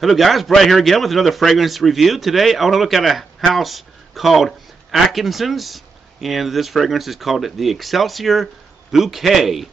Hello guys, Brian here again with another fragrance review. Today I want to look at a house called Atkinson's and this fragrance is called the Excelsior Bouquet.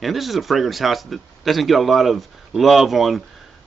And this is a fragrance house that doesn't get a lot of love on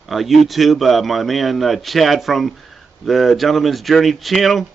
uh, YouTube. Uh, my man uh, Chad from the Gentleman's Journey channel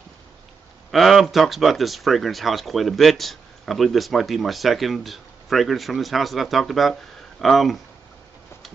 um, talks about this fragrance house quite a bit. I believe this might be my second fragrance from this house that I've talked about. Um,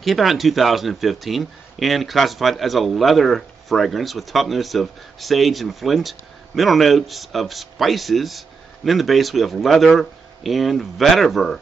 came out in 2015 and classified as a leather fragrance with top notes of sage and flint, middle notes of spices, and in the base we have leather and vetiver.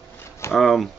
Um,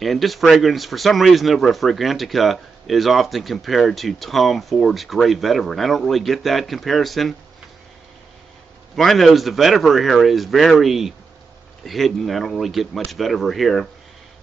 and this fragrance, for some reason over at Fragrantica, is often compared to Tom Ford's Grey Vetiver, and I don't really get that comparison. My nose, the vetiver here is very hidden. I don't really get much vetiver here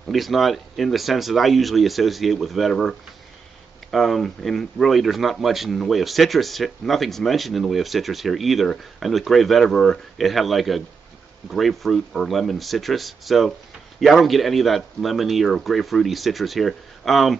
at least not in the sense that I usually associate with vetiver. Um, and really, there's not much in the way of citrus. Nothing's mentioned in the way of citrus here either. And with gray vetiver, it had like a grapefruit or lemon citrus. So, yeah, I don't get any of that lemony or grapefruity citrus here. Um,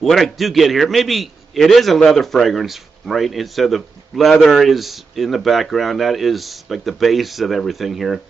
what I do get here, maybe it is a leather fragrance, right? And so the leather is in the background. That is like the base of everything here.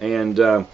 And uh,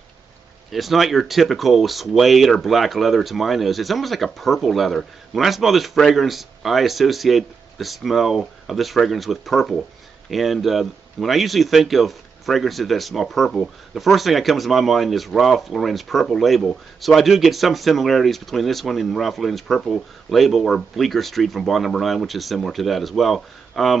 it's not your typical suede or black leather to my nose. It's almost like a purple leather. When I smell this fragrance, I associate the smell of this fragrance with purple. And uh, when I usually think of fragrances that smell purple, the first thing that comes to my mind is Ralph Lauren's purple label. So I do get some similarities between this one and Ralph Lauren's purple label or Bleecker Street from Bond Number 9, which is similar to that as well. Um,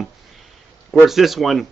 of course, this one,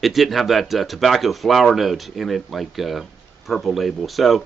it didn't have that uh, tobacco flower note in it like uh, Purple Label. So,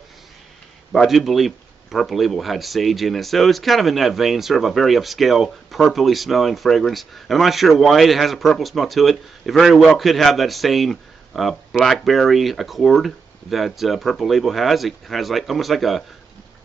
but I do believe Purple Label had sage in it. So it's kind of in that vein, sort of a very upscale, purpley smelling fragrance. I'm not sure why it has a purple smell to it. It very well could have that same uh, blackberry accord that uh, Purple Label has. It has like almost like a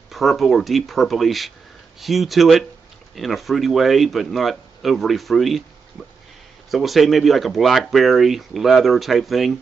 purple or deep purplish hue to it in a fruity way, but not overly fruity. So we'll say maybe like a blackberry leather type thing.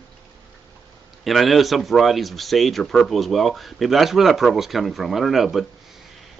And I know some varieties of sage are purple as well. Maybe that's where that purple is coming from. I don't know, but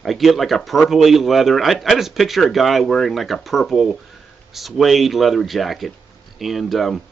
I get like a purpley leather. I, I just picture a guy wearing like a purple suede leather jacket, and um,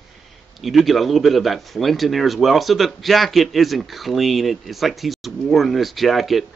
you do get a little bit of that flint in there as well. So the jacket isn't clean. It, it's like he's worn this jacket.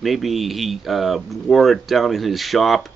Maybe he uh, wore it down in his shop,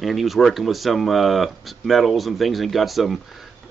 and he was working with some uh, metals and things, and got some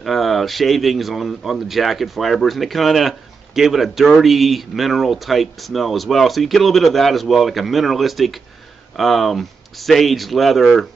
uh, shavings on on the jacket fibers, and it kind of gave it a dirty mineral type smell as well. So you get a little bit of that as well, like a mineralistic um, sage leather,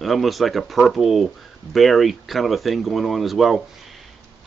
almost like a purple berry kind of a thing going on as well.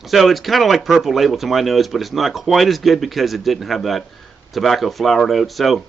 So it's kind of like purple label to my nose, but it's not quite as good because it didn't have that tobacco flower note. So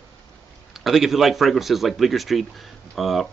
I think if you like fragrances like Bleecker Street, uh,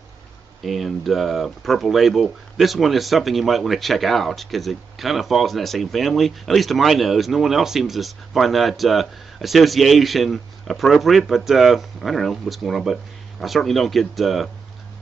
and uh, Purple Label. This one is something you might want to check out because it kind of falls in that same family, at least to my nose. No one else seems to find that uh, association appropriate, but uh, I don't know what's going on. But I certainly don't get uh,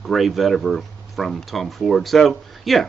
Grey Vetiver from Tom Ford. So, yeah.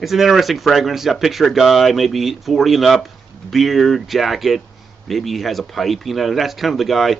It's an interesting fragrance. I picture a guy, maybe 40 and up, beard, jacket, maybe he has a pipe. You know, that's kind of the guy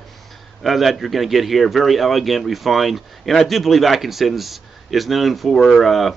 uh, that you're going to get here. Very elegant, refined, and I do believe Atkinson's is known for uh,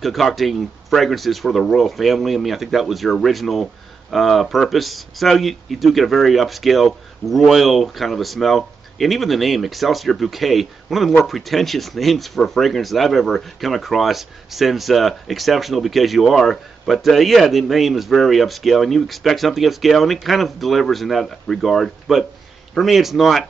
concocting fragrances for the royal family. I mean, I think that was your original uh, purpose. So you, you do get a very upscale, royal kind of a smell. And even the name, Excelsior Bouquet, one of the more pretentious names for a fragrance that I've ever come across since uh, Exceptional Because You Are. But uh, yeah, the name is very upscale, and you expect something upscale, and it kind of delivers in that regard. But for me, it's not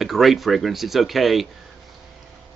a great fragrance. It's okay.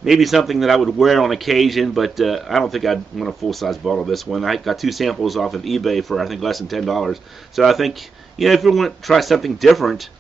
Maybe something that I would wear on occasion, but uh, I don't think I'd want a full-size bottle of this one. I got two samples off of eBay for I think less than ten dollars. So I think you know if you want to try something different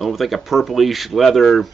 uh, with like a purplish leather,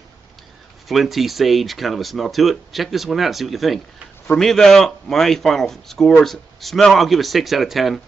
flinty sage kind of a smell to it, check this one out and see what you think. For me though, my final scores smell I'll give a six out of ten.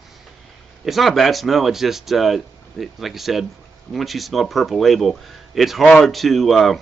It's not a bad smell. It's just uh, it, like I said, once you smell purple label, it's hard to uh,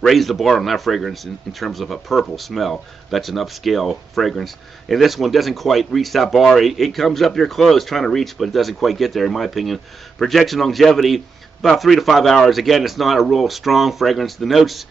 raise the bar on that fragrance in, in, terms of a purple smell. That's an upscale fragrance. And this one doesn't quite reach that bar. It, it comes up your close trying to reach, but it doesn't quite get there, in my opinion. Projection longevity, about three to five hours. Again, it's not a real strong fragrance. The notes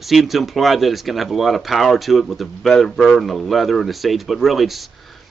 seem to imply that it's going to have a lot of power to it with the vetiver and the leather and the sage, but really it's,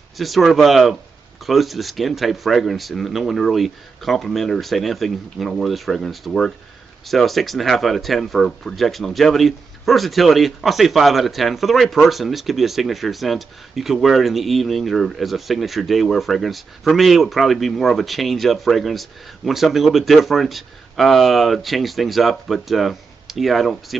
it's just sort of a close to the skin type fragrance, and no one really complimented or said anything when I wore this fragrance to work. So six and a half out of ten for projection longevity. Versatility, I'll say five out of ten. For the right person, this could be a signature scent. You could wear it in the evenings or as a signature day wear fragrance. For me, it would probably be more of a change up fragrance. When something a little bit different, uh, change things up. But uh, yeah, I don't see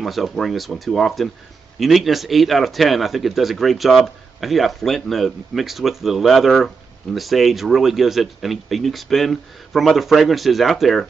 myself wearing this one too often. Uniqueness, 8 out of 10. I think it does a great job. I think that flint the, mixed with the leather and the sage really gives it a unique spin from other fragrances out there.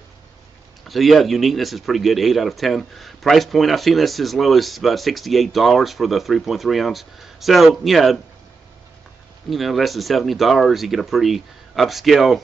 So yeah, uniqueness is pretty good, 8 out of 10. Price point, I've seen this as low as about $68 for the 3.3 ounce. So yeah, you know, less than $70, you get a pretty upscale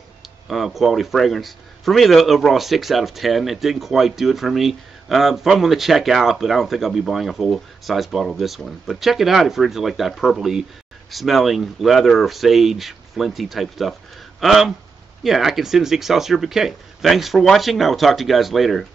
uh, quality fragrance. For me, the overall 6 out of 10. It didn't quite do it for me. Uh, fun one to check out, but I don't think I'll be buying a full size bottle of this one. But check it out if you're into like that purpley smelling leather, sage, flinty type stuff. Um, yeah, Atkinson's the Excelsior Bouquet. Thanks for watching. I will talk to you guys later.